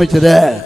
ਵਿੱਚ ਰਹਿ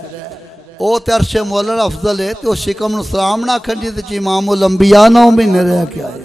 ਉਹ ਤੇ ਅਰਸ਼ ਮੌਲਾ ਅਫਜ਼ਲ ਹੈ ਤੇ ਉਹ ਸ਼ਿਕਮ ਨੂੰ ਸਲਾਮ ਨਾ ਖੰਡੀ ਤੇ ਇਮਾਮੁਲ ਅੰਬੀਆ 9 ਮਹੀਨੇ ਰਹਿ ਕੇ ਆਏ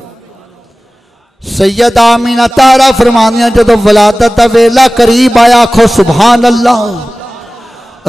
ਸੈਯਦ ਆਮੀਨਾ ਤਾਰਾ ਫਰਮਾਨੀਆਂ ਜਦੋਂ ਵਲਾਦਤ ਦਾ ਵੇਲਾ ਕਰੀਬ ਆਇਆ ਆਖੋ ਸੁਭਾਨ ਅੱਲਾ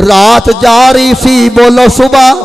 ਰਾਤ ਜਾ ਰਹੀ ਸੀ ਬੋਲੋ ਸਵੇਰ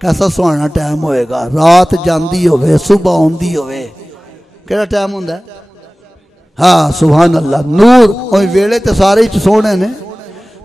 ਕੈਸਾ ਸੁਹਾਣਾ ਟਾਈਮ ਹੋਏਗਾ ਰਾਤ ਜਾਂਦੀ ਹੋਵੇ ਸਵੇਰ ਆਉਂਦੀ ਹੋਵੇ ਕਿਹੜਾ ਟਾਈਮ ਹੁੰਦਾ ਹੈ? ਹਾਂ ਸੁਭਾਨ ਅੱਲਾ ਨੂਰ ਉਹ ਵੇਲੇ ਤੇ ਸਾਰੇ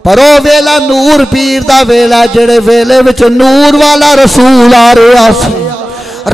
पर वेला नूर पीर का वेला जेड़े वेले विच नूर वाला रसूल आ रहा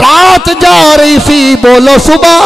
रात जा रही सी बोलो सुबह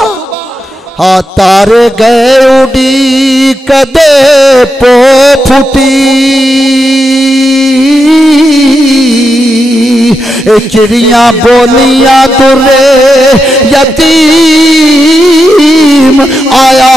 हाँ तारे गए उड़ी कदे पो फुटी चिड़िया बोलियाँ तुरे यतीम आया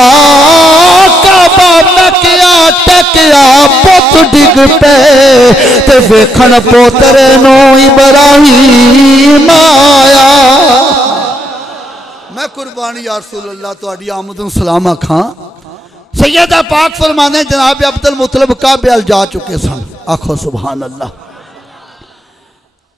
कबा नकी ਯਤੀਮ ਆਇਆ ਕਾਬਾ ਮਕਿਆ ਟਕਿਆ ਪੁੱਤ ਡਿੱਗ ਪਏ ਤੇ ਵੇਖਣ ਪੋਤਰੇ ਨੂੰ ਇਬਰਾਹੀਮ ਆਇਆ ਮੈਂ ਕੁਰਬਾਨੀ ਯਾ ਰਸੂਲ ਅੱਲਾਹ ਤੁਹਾਡੀ ਆਮਦ ਨੂੰ ਸਲਾਮ ਆਖਾਂ ਸੈਯਦਾ ਪਾਕ ਫਰਮਾਨੇ ਜਨਾਬ ਅਬਦੁਲ ਮੁਤਲਬ ਕਾਬੇ ਅਲ ਜਾ ਚੁੱਕੇ ਸਨ ਆਖੋ ਸੁਭਾਨ ਅੱਲਾਹ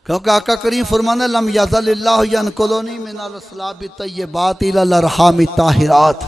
क्योंकि आका करीम फरमाने लम यज़ल्लाहु यनकुलुनी मिनल असलाबि तय्यबात इलल अरहामि ताहिरात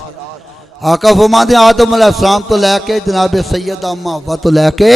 आका फरमा दे आदम अलैहिस्सलाम तो लैके जनाब सैयद अम्मा हवा तो लैके,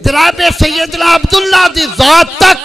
जनाब सैयद अब्दुल्ला की जात तक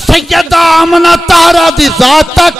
सैयद अमना तारा की जात तक।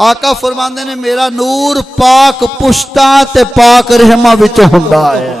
आका फरमाते ने, मेरा नूर पाक पुश्ता ते पाक रहमा विच हुंदा है।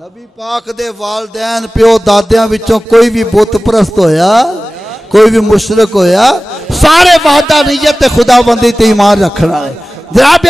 नबी पाक दे वालदैन, प्यो दादियाँ विचों कोई भी बुत परस्त होया, कोई भी मुशरक होया, सारे वादा नीयत खुदाबंदी ते ईमान रखना है। जनाब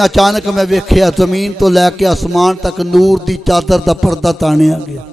अचानक मैं वेख्या ज़मीन तो लैके आसमान तक नूर की चादर का पर्दा ताने गया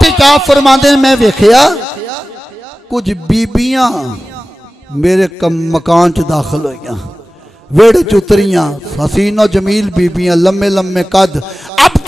ते फरमाते मैं वेख्या कुछ बीबिया मेरे कम मकान च दाखिल हुई वेड़ च उतरिया हसीनो जमील बीबियाँ लम्बे लम्बे कद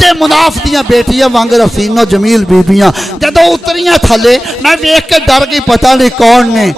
मुंडे मुनाफ दिया बेटियाँ वांग रफीनो, जमील बीबियाँ। जदों उतरियाँ थले मैं वेख के डर गई, पता नहीं कौन ने।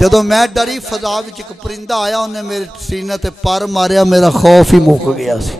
जदों मैं डरी, फजा में एक परिंदा आया, उन्हें मेरे सीने ते पर मारिया मेरा खौफ ही मुक गया सी।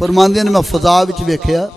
फरमांदियाँ ने मैं फजा में वेख्या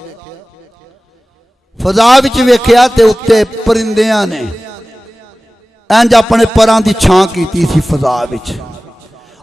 फजा में वेख्या ते उत्ते परिंदियाँ ने। इंज अपने परां की छां की फजा में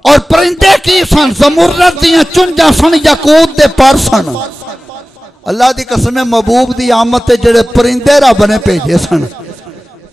और परिंदे की सन, जमूरत दुंजा सन या कूद के पर सन। अल्लाह की कसम महबूब की आमद से जोड़े परिंदे रब ने भेजे सन।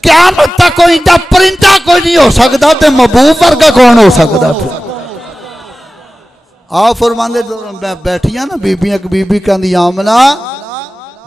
क्या तक कोई इंजा परिंदा कोई नहीं हो सकता तो महबूब वर्गा कौन हो सकता फिर आ फरमाते बैठिया ना बीबिया, एक बीबी कहती आमना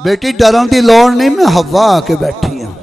बेटी डरन की लौड़ नहीं, मैं हवा आके बैठी हाँ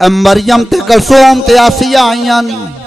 मरियम तो कलसोम ते आसिया आईया नहीं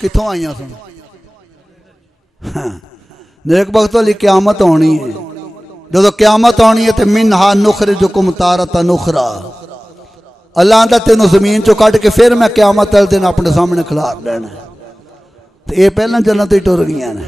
ਕਿੱਥੋਂ ਆਈਆਂ ਸਨ ਨੇਕ ਵਕਤ ਵਾਲੀ ਕਿਆਮਤ ਆਉਣੀ ਹੈ ਜਦੋਂ ਕਿਆਮਤ ਆਉਣੀ ਹੈ ਤੇ ਮਿਨਹਾ ਨੁਖਰਜੁਕਮ ਤਾਰਤ ਨੁਖਰਾ ਅੱਲਾਹ ਦਾ ਤੈਨੂੰ ਜ਼ਮੀਨ ਚੋਂ ਕੱਢ ਕੇ ਫਿਰ ਮੈਂ ਕਿਆਮਤ ਵਾਲੇ ਦਿਨ ਆਪਣੇ ਸਾਹਮਣੇ ਖਿਲਾਰ ਲੈਣਾ ਹੈ। ਤੇ ਇਹ ਪਹਿਲਾਂ ਜੰਨਤ ਹੀ ਟੁਰ ਗਈਆਂ ਨੇ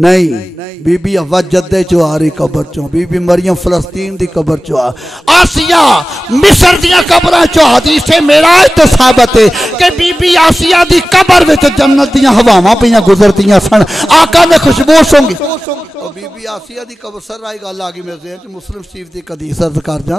नहीं, बीबी अवा जदे चो आ रही कबर चो, बीबी मरियम फलस्तीन की कबर चो आ। आसिया, मिस्र दबर चो, हदीस मेरा तो साबित है कि बीबी आसिया की कबर में जन्नत दवाव पी सन। आका में खुशबू सूँगी। बीबी आसिया की कबर, सर आई गल आ गई मेरे मुस्लिम शरीफ की कदीस अर्ज़ कर जा।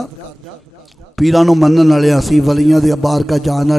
पीर मनन वाले असी वलिया बार का जान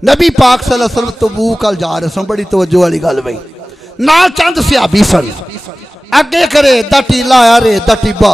नबी पाक सलम तबू कल जा रहे सो बड़ी तवजो वाली गल बई ਨਾਲ ਚੰਦ ਸਿਆਬੀ ਸਨ। ਅੱਗੇ ਕਰੇ ਦਾ ਟੀਲਾ ਆਇਆ ਰੇ ਦਾ ਟੀਬਾ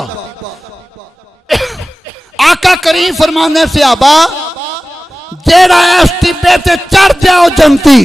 ਆਕਾ ਕਰੀਮ ਫਰਮਾਨੇ ਸਿਆਬਾ, ਜਿਹੜਾ ਇਸ ਟਿੱਬੇ ਤੇ ਚੜ ਜਾਓ ਜੰਤੀ।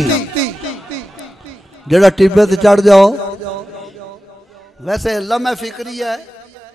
ਜਿਹੜਾ ਟਿੱਬੇ ਤੇ ਚੜ ਜਾਓ। ਵੈਸੇ ਲਮੇ ਫਿਕਰੀ ਹੈ,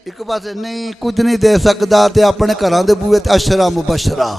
ਇੱਕ ਪਾਸੇ ਨਹੀਂ ਕੁਝ ਨਹੀਂ ਦੇ ਸਕਦਾ ਤੇ ਆਪਣੇ ਘਰਾਂ ਦੇ ਬੂਹੇ ਤੇ ਅਸ਼ਰਾ ਮੁਬਸ਼ਰਾ।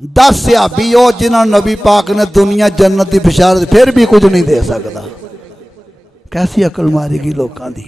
दस या भी वह जिन्होंने नबी पाक ने दुनिया जन्नत की बिशारत फिर भी कुछ नहीं दे सकता कैसी अकल मारेगी लोगों की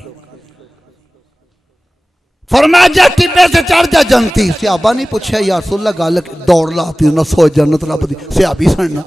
फरमाया जा टिब्बे से चढ़ जा जन्नती सियाबा नहीं पूछा यार सुल्ला गल दौड़ लाती नसो जन्नत लभदी सियाबी सड़ना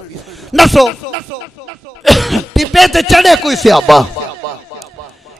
नसो टिब्बे से चढ़े कोई सियाबा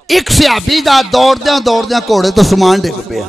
एक सियाबी का दौड़द दौड़द घोड़े तो समान डिग पाया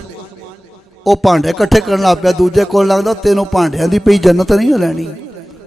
ਉਹ ਭਾਂਡੇ ਇਕੱਠੇ ਕਰਨ ਲੱਗ ਪਿਆ, ਦੂਜੇ ਕੋਲ ਲੱਗਦਾ ਤੈਨੂੰ ਭਾਂਡਿਆਂ ਦੀ ਪਈ ਜੰਨਤ ਨਹੀਂ ਲੈਣੀ।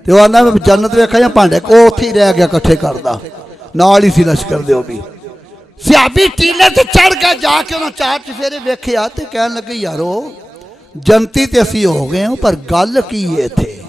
ਤੇ ਉਹ ਆਂਦਾ, ਮੈਂ ਜੰਨਤ ਵੇਖਾਂ ਜਾਂ ਭਾਂਡੇ? ਉਹ ਉੱਥੇ ਹੀ ਰਹਿ ਗਿਆ ਇਕੱਠੇ ਕਰਦਾ। ਨਾਲ ਹੀ ਸੀ ਲਸ਼ਕਰ ਦੇ ਉਹ ਵੀ। ਸਿਆਬੀ ਟੀਲੇ ਤੇ ਚੜ ਕੇ ਜਾ ਕੇ ਉਹਨਾਂ ਚਾਰ ਚਫੇਰੇ ਵੇਖਿਆ ਤੇ ਕਹਿਣ ਲੱਗੇ, ਯਾਰੋ ਜੰਤੀ ਤੇ ਅਸੀਂ ਹੋ ਗਏ ਹਾਂ, ਪਰ ਗੱਲ ਕੀ ਹੈ ਇੱਥੇ?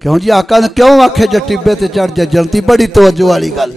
ਕਿਉਂ ਜੀ, ਆਕਾ ਨੇ ਕਿਉਂ ਆਖੇ ਜੇ ਟਿੱਬੇ ਤੇ ਚੜ ਜਾ ਜੰਤੀ ਬੜੀ ਤਵੱਜੋ ਵਾਲੀ ਗੱਲ।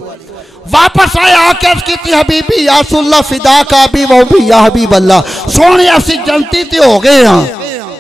वापस आए आके अर्ज़ की हबीबी यासुल्ला फिदा का भी, वो भी, या हबीब अल्लाह सोने असि जनती ते हो गए हाँ।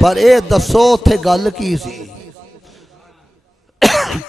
पर ये दसो उथे गल की सी?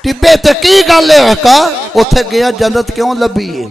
टिब्बे ते की गल है, आका? उथे गया, जन्नत क्यों लभी है?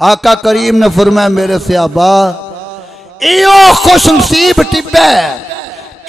आका करीम ने फरमाया, मेरे सियाबा इयो खुश नसीब टिब्बे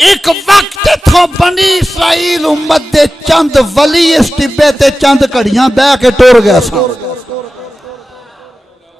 एक वक्त इथों बनी इसराइल उम्मत दे चंद वली इस टिब्बे ते चंद घड़ियाँ बह के टुर गया सन।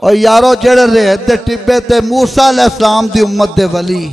और यारो जेड़े रेत टिब्बे ते मूसा अलैहिस्सलाम दी उम्मत दे वली।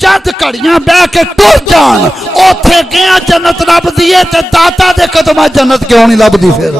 चंद घड़ियाँ बह के टुर जान, ओथे गया जन्नत लभदी है ते दाता दे कदम जन्नत क्यों नहीं लभदी फिर?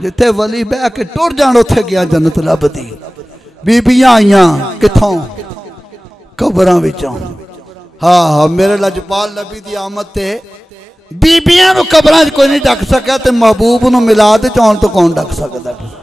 जिथे वली बह के टुर जान, ओथे गया जन्नत लभदी बीबियाँ आईयां किथों? कब्रां विचों। हाँ हाँ मेरे लजपाल नबी दी आमद ते बीबियाँ नु कब्रां कोई नहीं डक सका ते महबूब नु मिलाद च तो कौन डक सकदा? है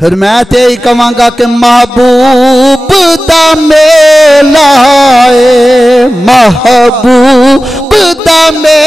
फिर मैं तो यही कहंगा कि महबूब का मेला है। महबूब का मे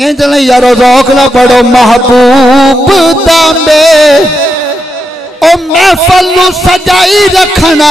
इंज नहीं यारो, रोक ला पढ़ो महबूब दामे मैं फलू सजाई रखना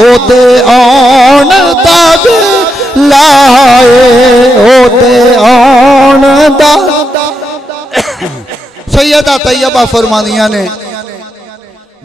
ओते आन लाए ओते आन सैयदा तैयबा फरमानिया ने।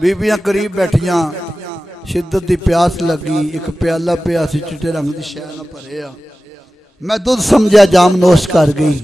बीबिया करीब बैठिया शिदत की प्यास लगी, एक प्याला प्यास चिटे रंग मैं दुध समझा जाम नोश कर गई।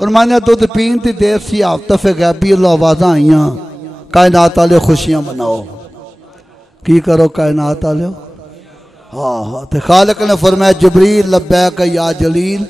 फरमानिया दुध पीन की देर सी आफतफ गैबी आवाजा आईया कायनात आलो खुशियाँ मनाओ। की करो कायनात आलो हाँ हाँ खालक ने फरमाया, जबरील लबैक या जलील।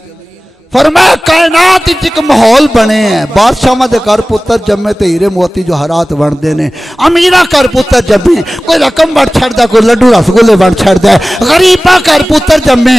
फरमाया कायनात एक माहौल बने हैं। बादशाह के घर पुत्र जमे तो हीरे मोती जो हरात बनते हैं अमीर घर पुत्र जमे कोई रकम वंट छड़ता कोई लड्डू रसगुल्ले वंट छड़ता गरीबा घर पुत्र जमे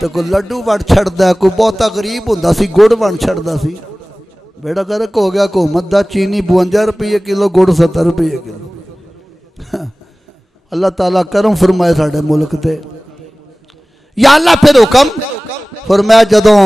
तो कोई लड्डू बन छड़ता कोई बहुता गरीब हों गुड़ बन छड़ता बेड़ा गर्क हो गया हुकूमत का चीनी बवंजा रुपये किलो, गुड़ सत्तर रुपये किलो। अल्लाह तला करम फरमाए साढ़े मुल्क से या फिर हुक्म फिर मैं जदों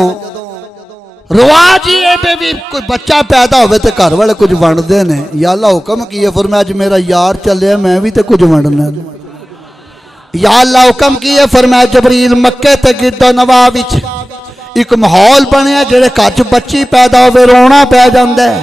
रिवाज ये पे भी कोई बच्चा पैदा होवे घर वाले कुछ वंडते ने याला हुक्म की है फिर मैं अज मेरा यार चलिया मैं भी तो कुछ वंडना याला हुक्म की है फरमाया जबरील मक्के ते गिरदा नवा बिच एक माहौल बने जे घर च बच्ची पैदा होना पै जाता है।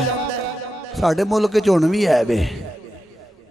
साढ़े मुल्क हुन भी है वे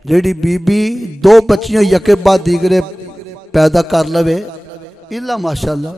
जी बीबी, दो बच्चियाँ यके बाद दीगरे पैदा कर लवे। इला माशाल्लाह।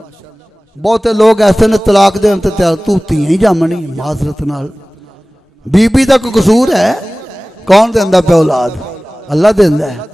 ਬਹੁਤੇ ਲੋਕ ਐਸੇ ਨੇ ਤਲਾਕ ਦੇਣ ਤੇ ਤਿਆਰ ਤੂੰ ਧੀਆਂ ਹੀ ਜਾਮਣੀ ਮਾਜ਼ਰਤ ਨਾਲ ਬੀਬੀ ਦਾ ਕੋਈ ਕਸੂਰ ਹੈ ਕੌਣ ਦਿੰਦਾ ਪਿਆ ਔਲਾਦ ਅੱਲਾ ਦਿੰਦਾ ਹੈ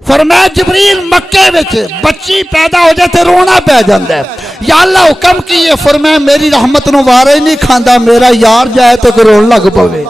ਫਰਮਾਇਆ ਜਬਰੀਲ ਮੱਕੇ ਵਿੱਚ ਬੱਚੀ ਪੈਦਾ ਹੋ ਜਾਏ ਤੇ ਰੋਣਾ ਪੈ ਜਾਂਦਾ ਹੈ ਯਾ ਅੱਲਾ ਹੁਕਮ ਕੀ ਹੈ ਫਰਮਾਇਆ ਮੇਰੀ ਰਹਿਮਤ ਨੂੰ ਵਾਰੇ ਨਹੀਂ ਖਾਂਦਾ ਮੇਰਾ ਯਾਰ ਜਾਏ ਤੇ ਰੋਣ ਲੱਗ ਪਵੇ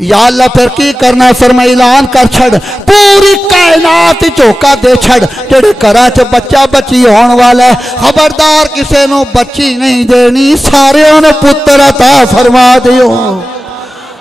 या अल्लाह फिर की करना फरमा ऐलान कर छड़। पूरी कायनात झोका दे छड़। जेड़े घर च बच्चा बच्ची होने वाला है, खबरदार किसी नु बच्ची नहीं देनी सारे ने पुत्र अता फरमा दियो।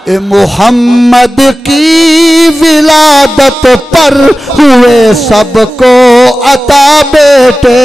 ए मोहम्मद की विलादत पर हुए सबको अता बेटे।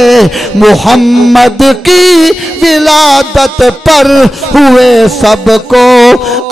मोहम्मद की विलादत पर हुए सबको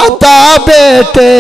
अता बेटे,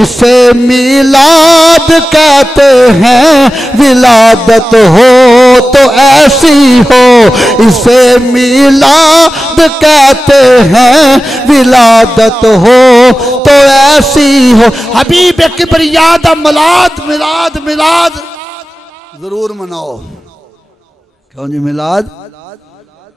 इसे मिलाद कहते हैं। विलादत हो तो ऐसी हो, इसे मिलाद कहते हैं। विलादत हो तो ऐसी हो। हबीब किबरिया याद मिलाद मिलाद मिलाद। ज़रूर मनाओ। क्यों जी मिलाद?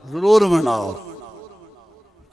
ज़रूर मनाओ।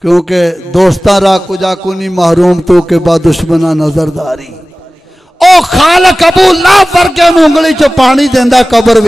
क्योंकि दोस्तों राकू जाकू नहीं, महरूम तो के बाद दुश्मन नजरदारी। खाल कबू ला वर्गे उंगली च पानी देंदा कबर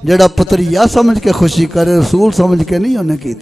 जरा पुत्रिया समझ के खुशी करे, रसूल समझ के नहीं उन्हें की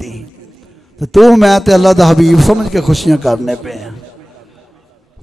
तो तू, मैं अल्लाह का हबीब समझ के खुशियाँ करने पे हैं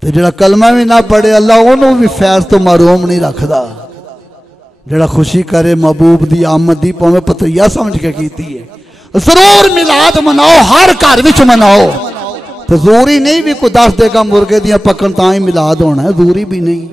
तो जरा कलमा भी ना पढ़े, अल्लाह उन्होंने भी फैस तो मरूम नहीं रखता जरा खुशी करे, महबूब की आमद की भावे पुत्रिया समझ के की है। ਜ਼ਰੂਰ ਮਿਲਾਦ ਮਨਾਓ ਹਰ ਘਰ ਵਿੱਚ ਮਨਾਓ ਤੇ ਜ਼ਰੂਰੀ ਨਹੀਂ ਵੀ ਕੋਈ ਦੱਸ ਦੇਗਾ ਮੁਰਗੇ ਦੀਆਂ ਪੱਕਣ ਤਾਂ ਹੀ ਮਿਲਾਦ ਹੋਣਾ ਹੈ, ਜ਼ਰੂਰੀ ਵੀ ਨਹੀਂ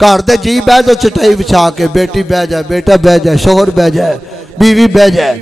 ਘਰ ਦੇ ਜੀ ਬਹਿ ਜਾ ਚਟਾਈ ਵਿਛਾ ਕੇ ਬੇਟੀ ਬਹਿ ਜਾ ਬੇਟਾ ਬਹਿ ਜਾ ਸ਼ੋਹਰ ਬਹਿ ਜਾ ਬੀਵੀ ਬਹਿ ਜਾ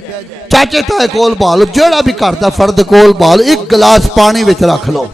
ਚਾਚੇ ਤਾਏ ਕੋਲ ਬਾਲ ਜਿਹੜਾ ਵੀ ਘਰ ਦਾ ਫਰਦ ਕੋਲ ਬਾਲ ਇੱਕ ਗਲਾਸ ਪਾਣੀ ਵਿੱਚ ਰੱਖ ਲਓ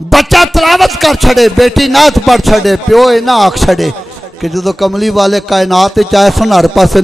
ਬੱਚਾ ਤਲਾਵਤ ਕਰ ਛੜੇ ਬੇਟੀ ਨਾਤ ਪੜ ਛੜੇ ਪਿਓ ਇਹ ਨਾ ਆਖ ਛੜੇ ਕਿ ਜਦੋਂ ਕਮਲੀ ਵਾਲੇ ਕਾਇਨਾਤ ਤੇ ਚਾਹੇ ਸੁਨ ਹਰ ਪਾਸੇ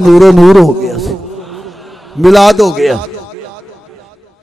मिलाद हो गया।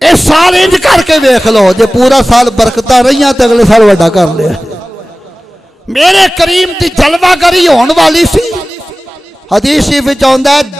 ये साल इंज करके देख लो, जो पूरा साल बरकत रही तो अगले साल वाला कर लिया मेरे करीम की जलवागरी होने वाली सी। हदीस शरीफ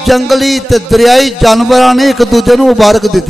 जंगली दरियाई जानवरों ने एक दूजे मुबारक दी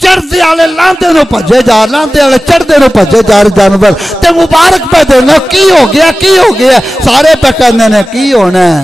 चढ़ते आले लांदे भजे जा, लांदे आले चढ़ते भजे जा जानवर। ते मुबारक पे देना की हो गया, की हो गया? सारे पे कहते की होना है?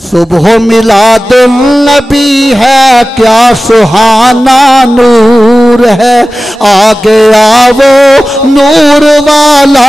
सुबह मिला दिल नबी है, क्या सुहाना नूर है। आगे आवो नूर वाला,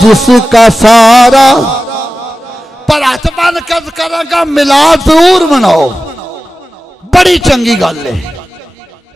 जिसका सारा परातमान कद करेगा मिला ज़रूर मनाओ। बड़ी चंगी गल है।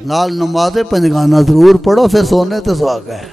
नाल नमाज़ पंजगाना ज़रूर पढ़ो, फिर सोने तो सुहाग है।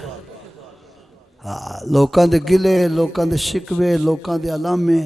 हाँ लोगों के गिले लोगों के शिकवे लोगों के अलामे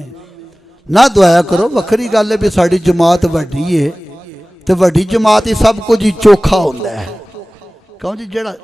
ਨਾ ਦੁਆਇਆ ਕਰੋ ਵੱਖਰੀ ਗੱਲ ਹੈ ਵੀ ਸਾਡੀ ਜਮਾਤ ਵੱਡੀ ਏ ਤੇ ਵੱਡੀ ਜਮਾਤ ਹੀ ਸਭ ਕੁਝ ਹੀ ਚੋਖਾ ਹੁੰਦਾ ਹੈ ਕਹੋ ਜੀ ਜਿਹੜਾ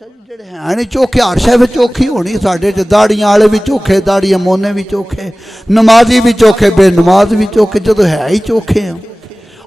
ਜਿਹੜੇ ਹੈ ਨਹੀਂ ਚੋਖੇ ਹਰ ਸ਼ੈ ਵਿੱਚ ਚੋਖੀ ਹੋਣੀ ਸਾਡੇ ਚ ਦਾੜੀਆਂ ਵਾਲੇ ਵੀ ਚੋਖੇ ਦਾੜੀਆਂ ਮੋਨੇ ਵੀ ਚੋਖੇ ਨਮਾਜ਼ੀ ਵੀ ਚੋਖੇ ਬੇਨਮਾਜ਼ ਵੀ ਚੋਖੇ ਜਦੋਂ ਹੈ ਹੀ ਚੋਖੇ ਆ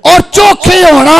और चोखे होना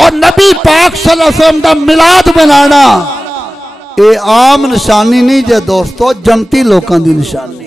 और नबी पाक सलम का मिलाद बनाना ये आम निशानी नहीं जे दोस्तों जनती लोगों की निशानी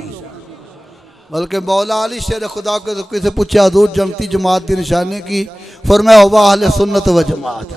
बल्कि मौला अली शेर खुदा को तो किसी पूछा, हजूर जनती जमात की निशानी की? फरमाया होगा अहले सुन्नत व जमात।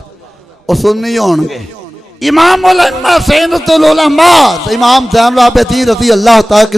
और सुन्नी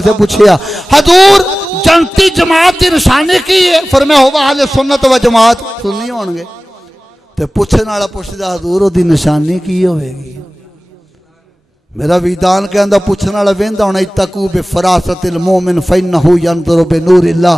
पूछया, हजूर जमात निशानी की है? होगा। जमात मेरा विधान कहता पूछने वाला वेंदा होना इतकू बे फरासतिल मोमिन फइन्नहु यंदुरु बे नूरिल्लाह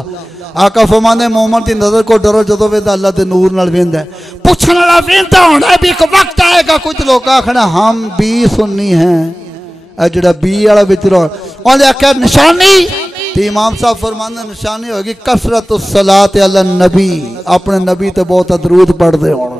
आका फरमाने, मोमिन दी नज़र को डरो जदों वेंदा, अल्लाह दे नूर नाल वेंदा है। पूछने वाला वेंदा होना भी एक वक्त आएगा, कुछ लोग आखना, हम भी सुन्नी हैं। जेड़ा बी वाला ओने आख्या, निशानी? ते इमाम साहब फरमांदे निशानी होगी कसरत सलात अला नबी। अपने नबी तो बहुत अदरूद पढ़दे होणगे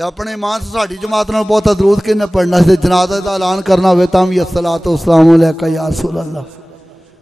ਤੇ ਆਪਣੇ ਇਮਾਨ ਤੋਂ ਸਾਡੀ ਜਮਾਤ ਨਾਲ ਬਹੁਤ ਦਰੂਦ ਕਿਨੇ ਪੜਨਾ ਸੀ ਜਨਾਜ਼ੇ ਦਾ ਐਲਾਨ ਕਰਨਾ ਹੋਵੇ ਤਾਂ ਵੀ ਅਸਲਾਤੁ ਵਸਲਾਮ ਅਲੈਕਾ ਯਾ ਰਸੂਲ ਅੱਲਾਹ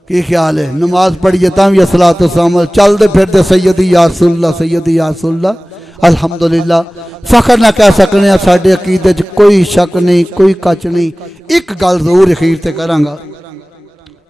ਕੀ ਖਿਆਲ ਹੈ ਨਮਾਜ਼ ਪੜ੍ਹੀਏ ਤਾਂ ਵੀ ਅਸਲਾਤੁ ਵਸਲਾਮ ਚੱਲਦੇ ਫਿਰਦੇ ਸੈਯਦੀ ਯਾ ਰਸੂਲ ਅੱਲਾਹ ਸੈਯਦੀ ਯਾ ਰਸੂਲ ਅੱਲਾਹ ਅਲਹਮਦੁਲਿਲਾ ਫਖਰ ਨਾ ਕਹਿ ਸਕਨੇ ਆ ਸਾਡੇ ਅਕੀਦੇ 'ਚ ਕੋਈ ਸ਼ੱਕ ਨਹੀਂ ਕੋਈ ਕੱਚ ਨਹੀਂ ਇੱਕ ਗੱਲ ਜ਼ਰੂਰ ਅਖੀਰ ਤੇ ਕਰਾਂਗਾ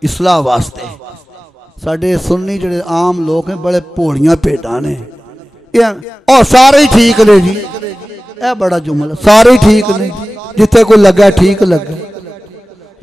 ਇਸਲਾਹ ਵਾਸਤੇ ਸਾਡੇ ਸੁੰਨੀ ਜਿਹੜੇ ਆਮ ਲੋਕ ਨੇ ਬੜੇ ਭੋਲੀਆਂ ਭੇਡਾਂ ਨੇ ਇਹ ਉਹ ਸਾਰੇ ਹੀ ਠੀਕ ਨੇ ਜੀ ਇਹ ਬੜਾ ਜੁਮਲਾ ਸਾਰੇ ਹੀ ਠੀਕ ਨੇ ਜਿੱਥੇ ਕੋਈ ਲੱਗਾ ਠੀਕ ਲੱਗਾ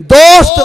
ਦੋਸਤ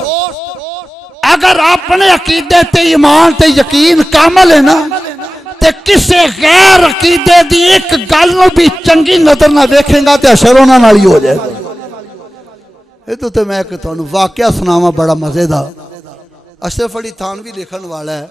ਅਗਰ ਆਪਣੇ ਅਕੀਦੇ ਤੇ ਈਮਾਨ ਤੇ ਯਕੀਨ ਕਾਮਲ ਹੈ ਨਾ ਤੇ ਕਿਸੇ ਗੈਰ ਅਕੀਦੇ ਦੀ ਇੱਕ ਗੱਲ ਨੂੰ ਵੀ ਚੰਗੀ ਨਜ਼ਰ ਨਾਲ ਵੇਖੇਗਾ ਤੇ ਅਸ਼ਰ ਉਹਨਾਂ ਨਾਲ ਹੀ ਹੋ ਜਾਏਗਾ ਇਹ ਤੋਂ ਤੇ ਮੈਂ ਇੱਕ ਤੁਹਾਨੂੰ ਵਾਕਿਆ ਸੁਣਾਵਾਂ ਬੜਾ ਮਜ਼ੇ ਦਾ ਅਸ਼ਰਫ ਅਲੀ ਥਾਨਵੀ ਲਿਖਣ ਵਾਲਾ ਹੈ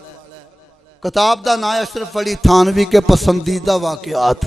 ਕਿਤਾਬ ਦਾ ਨਾਮ ਹੈ ਅਸ਼ਰਫ ਅਲੀ ਥਾਨਵੀ ਕੇ ਪਸੰਦੀਦਾ ਵਾਕਿਆਤ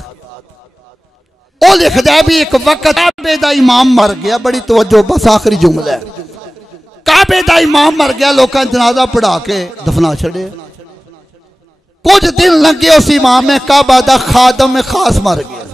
ਉਹ ਲਿਖਦਾ ਵੀ ਇੱਕ ਵਕਤ ਕਾਬੇ ਦਾ ਇਮਾਮ ਮਰ ਗਿਆ ਬੜੀ ਤਵੱਜੋ ਬਸ ਆਖਰੀ ਜੁਮਲਾ ਹੈ ਕਾਬੇ ਦਾ ਇਮਾਮ ਮਰ ਗਿਆ ਲੋਕਾਂ ਜਨਾਜ਼ਾ ਪੜਾ ਕੇ ਦਫਨਾ ਛੱਡਿਆ ਕੁਝ ਦਿਨ ਲੰਘੇ ਉਸ ਇਮਾਮ ਨੇ ਕਾਬਾ ਦਾ ਖਾਦਮ ਖਾਸ ਮਰ ਗਿਆ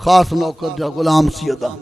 ਖਾਸ ਨੌਕਰ ਜਾਂ ਗੁਲਾਮ ਸੀ ਉਹਦਾ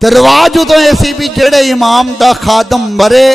ਤੇ ਰਿਵਾਜ ਉਦੋਂ ਇਹ ਸੀ ਵੀ ਜਿਹੜੇ ਇਮਾਮ ਦਾ ਖਾਦਮ ਮਰੇ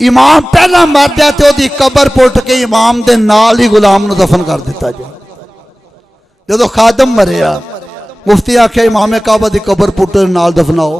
ਇਮਾਮ ਪਹਿਲਾਂ ਮਰ ਜਾ ਤੇ ਉਹਦੀ ਕਬਰ ਪੁੱਟ ਕੇ ਇਮਾਮ ਦੇ ਨਾਲ ਹੀ ਗੁਲਾਮ ਨੂੰ ਦਫਨ ਕਰ ਦਿੱਤਾ ਜਾ ਜਦੋਂ मुफ्ती आख्या इमाम काबा की कबर पुट नाल दफनाओ।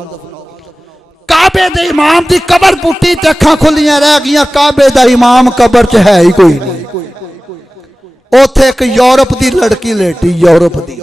काबे दे इमाम की कबर पुटी ते अखा खुलियाँ रह गई काबे का इमाम कबर च है ही कोई नहीं। उथे यूरोप की लड़की लेटी, यूरोप की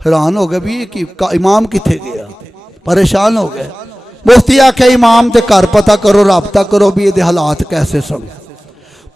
हैरान हो गया भी कि इमाम कितने गया? परेशान हो गया मुफ्ती आख्या इमाम के घर पता करो, रबता करो भी ये हालात कैसे सन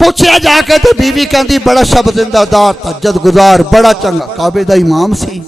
पूछया जाके तो बीवी कहती बड़ा शब्द इंदा दार तजद गुजार, बड़ा चंगा। काबे का इमाम सी।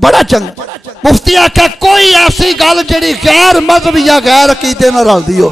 बड़ा चंगा। मुफ्ती आख्या कोई ऐसी गल जी गैर मज़हब या गैर अकीदे रलती हो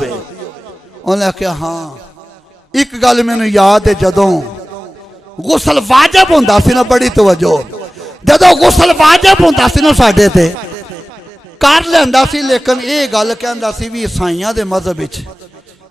आख्या हाँ। एक गल मैं याद है, जदों गुसल वाजब हों ना, बड़ी तवजो जदों गुसल वाजब हों सी ना साढ़े ते, कर लेंदा लेकिन ये गल कहता मज़हब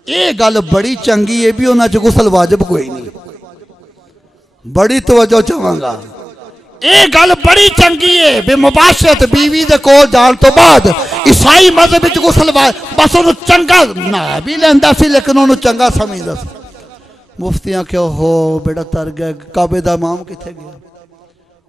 ये गल बड़ी चंकी है, भी उन्होंने गुसल वाजब कोई नहीं। बड़ी तवजो चाहगा। ਇਹ ਗੱਲ ਬੜੀ ਚੰਗੀ ਹੈ ਵੀ ਮੁਬਾਸ਼ਰਤ ਬੀਵੀ ਦੇ ਕੋਲ ਜਾਣ ਤੋਂ ਬਾਅਦ ਈਸਾਈ ਮਜ਼ਹਬ ਵਿੱਚ ਗੁਸਲ ਬਸ ਉਹਨੂੰ ਚੰਗਾ ਨਾ ਵੀ ਲੈਂਦਾ ਸੀ, ਲੇਕਿਨ ਉਹਨੂੰ ਚੰਗਾ ਸਮਝਦਾ ਸੀ। ਮੁਫਤੀਆਂ ਕਿਉਂ ਹੋ ਬੇੜਾ ਤਰ ਗਿਆ, ਕਾਬੇ ਦਾ ਇਮਾਮ ਕਿੱਥੇ ਗਿਆ?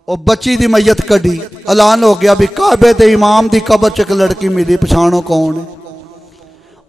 ਉਹ ਬੱਚੀ ਦੀ ਮਈਤ ਕੱਢੀ। ਐਲਾਨ ਹੋ ਗਿਆ ਵੀ ਕਾਬੇ ਦੇ ਇਮਾਮ ਦੀ ਕਬਰ 'ਚ ਇੱਕ ਲੜਕੀ ਮਿਲੀ, ਪਛਾਣੋ ਕੌਣ ਹੈ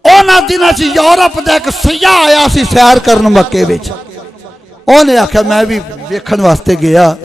ਉਹਨਾਂ ਦਿਨਾਂ 'ਚ ਯੂਰਪ ਦਾ ਇੱਕ ਸਿਆਹ ਆਇਆ ਸੀ ਸੈਰ ਕਰਨ ਮੱਕੇ ਵਿੱਚ। ਉਹਨੇ ਆਖਿਆ, ਮੈਂ ਵੀ ਵੇਖਣ ਵਾਸਤੇ ਗਿਆ।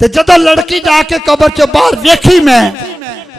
ਤੇ ਜਦੋਂ ਲੜਕੀ ਜਾ ਕੇ ਕਬਰ 'ਚ ਬਾਹਰ ਵੇਖੀ ਮੈਂ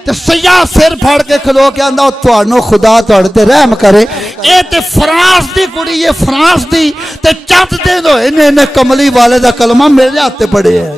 ਤੇ ਸਿਆਹ ਸਿਰ ਫੜ ਕੇ ਖਲੋ ਕੇ ਆਂਦਾ ਤੁਹਾਨੂੰ ਖੁਦਾ ਤੁਹਾਡੇ ਤੇ ਰਹਿਮ ਕਰੇ ਇਹ ਤੇ ਫਰਾਂਸ ਦੀ ਕੁੜੀ ਹੈ ਫਰਾਂਸ ਦੀ ਤੇ ਚੰਦ ਦਿਨ ਹੋਏ ਨੇ ਇਹਨੇ ਕਮਲੀ ਵਾਲੇ ਦਾ ਕਲਮਾ ਮੇਰੇ ਹੱਥ ਤੇ ਪੜਿਆ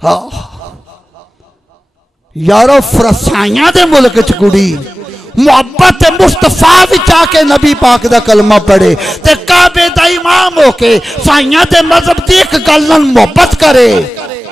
ਹਾਂ ਯਾਰੋ ਫਰਸਾਈਆਂ ਦੇ ਮੁਲਕ ਚ ਕੁੜੀ ਮੁਹੱਬਤ ਮੁਸਤਫਾ ਵਿੱਚ ਆ ਕੇ ਨਬੀ ਪਾਕ ਦਾ ਕਲਮਾ ਪੜੇ ਤੇ ਕਾਬੇ ਦਾ ਇਮਾਮ ਹੋ ਕੇ ਸਾਈਆਂ ਦੇ ਮਜ਼ਹਬ ਦੀ ਇੱਕ ਗੱਲ ਨਾਲ ਮੁਹੱਬਤ ਕਰੇ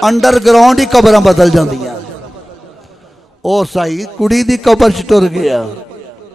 ਅੰਡਰਗਰਾਉਂਡ ਹੀ ਕਬਰਾਂ ਬਦਲ ਜਾਂਦੀਆਂ ਉਹ ਸਾਈ ਕੁੜੀ ਦੀ ਕਬਰ ਚ ਟੁਰ ਗਿਆ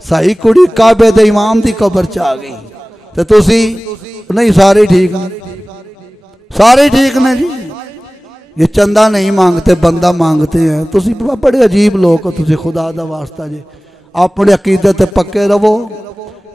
ਸਾਈ ਕੁੜੀ ਕਾਬੇ ਦੇ ਇਮਾਮ ਦੀ ਕਬਰ ਚ ਆ ਗਈ ਤੇ ਤੁਸੀਂ ਨਹੀਂ ਸਾਰੇ ਠੀਕ ਨੇ ਸਾਰੇ ਠੀਕ ਨੇ ਜੀ ये चंदा नहीं मांगते बंदा मांगते हैं ਤੁਸੀਂ ਬੜੇ ਅਜੀਬ ਲੋਕ ਹੋ ਤੁਸੀਂ ਖੁਦਾ ਦਾ ਵਾਸਤਾ ਜੇ अपने अकीदत पक्के रवो।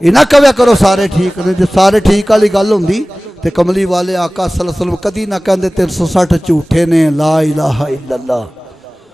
इना कवे करो, सारे ठीक ने। जो सारे ठीक वाली गल होंगी तो कमली वाले आका सलसलम कदी ना कहते तीन सौ सठ झूठे ने, ला इलाहा इल्लल्ला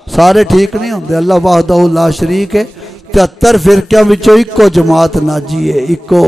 सारे ठीक नहीं होंगे अल्लाह वाहदाह ला शरीक है। तिहत्तर फिरको इको जमात नाजी है, इको।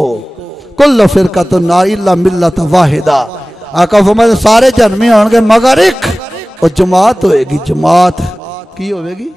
कुल फिरका तो ना इला मिला तो वाहिदा। आका फरमाए सारे जन्मे होंगे मगर एक और जमात होएगी, जमात। की होगी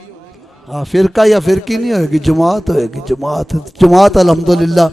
हाँ फ़िरका या फिरकी नहीं होगी जमात होगी जमात जमात अलहमदुल्ला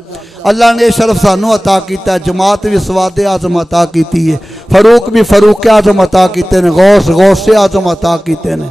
अल्लाह ने शर्फ सानू अता किया जमात भी स्वाद आज़म अता की है, फरूक भी फरूक आज़म अता किए ने, गौस गौस आज़म अता किए ने।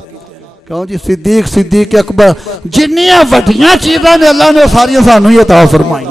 क्यों जी? सिद्दीक सिद्दीक अकबर जिन्या व्डिया चीज़ा ने अल्लाह ने सारिया सानू ही अता फरमाई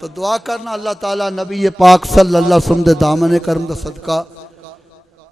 तो दुआ करना अल्लाह तला नबी पाक सल सल्ला सुमद दामन करम का सदका।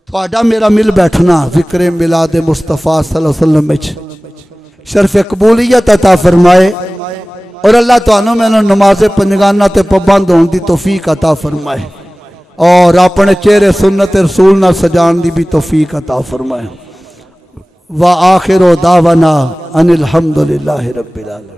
थोड़ा मेरा मिल बैठना जिक्रे मिला दे मुस्तफ़ा सल सल्लम शर्फ कबूलीयत अता फरमाए। और अल्लाह तुम मैंने नमाज़ पंजगाना तो पबंद होने की तोफीक अता फरमाए। और अपने चेहरे सुनत रसूल न सजान की भी तोफीक अता फरमाए। व आखिर दावना अनिलहमदुल्ला रबीआल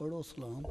पढ़ो सलाम।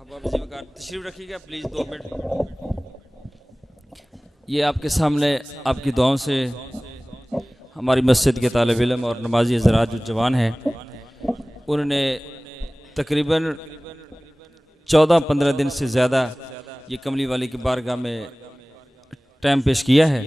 तशरीफ़ रखिएगा प्लीज़ दो मिनट। ये आपके सामने आपकी दुआओं से हमारी मस्जिद के तालब इलम और नमाजी हजरात जो जवान हैं, उन्होंने तकरीबन चौदह पंद्रह दिन से ज़्यादा ये कमली वाली की बारगाह में टाइम पेश किया है।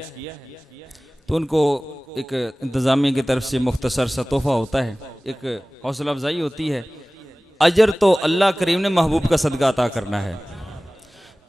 तो उनको एक इंतज़ामिया की तरफ़ से मुख्तसर सा तोहफ़ा होता है, एक हौसला अफजाई होती है। अजर तो अल्लाह करीम ने महबूब का सदका अता करना है।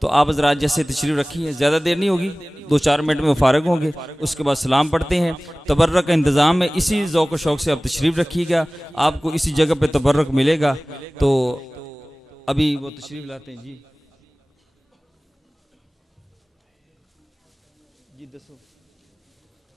तो आप हजरात जैसे तशरीफ़ रखी है, ज़्यादा देर नहीं होगी दो चार मिनट में फारग होंगे, उसके बाद सलाम पढ़ते हैं। तबर्रक का इंतज़ाम है, इसी ज़ौक शौक से आप तशरीफ़ रखिएगा, आपको इसी जगह पे तबर्रक मिलेगा। तो अभी वो तशरीफ़ लाते हैं, जी। जी, दसो।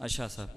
अच्छा साहब।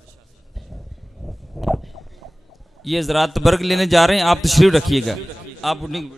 ये ज़रात तबर्क लेने जा रहे हैं, आप तशरीफ़ रखिएगा। आप उन्हीं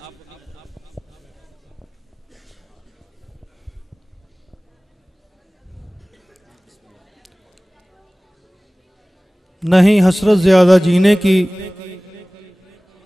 नहीं हसरत ज़्यादा जीने की,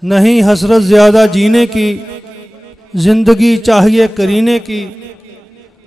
नहीं हसरत ज़्यादा जीने की, ज़िंदगी चाहिए करीने की,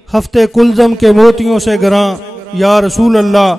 हफ़्ते कुलजम के मोतियों से गरां, या रसूल अल्लाह,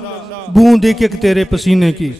बूंद एक एक तेरे पसीने की।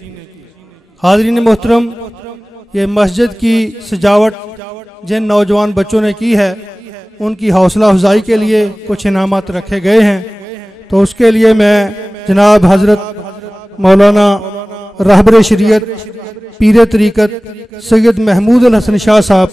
हाजरीन मोहतरम, ये मस्जिद की सजावट जिन नौजवान बच्चों ने की है, उनकी हौसला अफजाई के लिए कुछ इनामत रखे गए हैं। तो उसके लिए मैं जनाब हज़रत मौलाना रहबर शरीयत पीर तरीक़त सैयद महमूद अल हसन शाह साहब,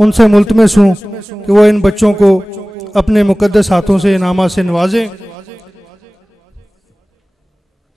उनसे मुलतमस हूँ कि वो इन बच्चों को अपने मुकदस हाथों से इनामा से नवाजें।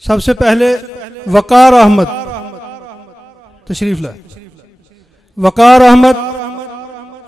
सबसे पहले वकार अहमद, तशरीफ़ लाए। वकार अहमद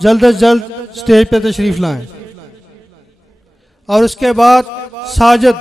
जल्द अज जल्द स्टेज पे तशरीफ़ लाएँ। और उसके बाद साजिद।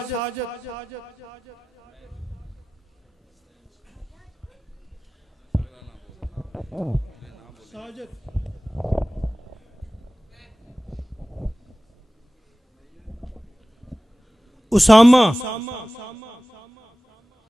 उसामा।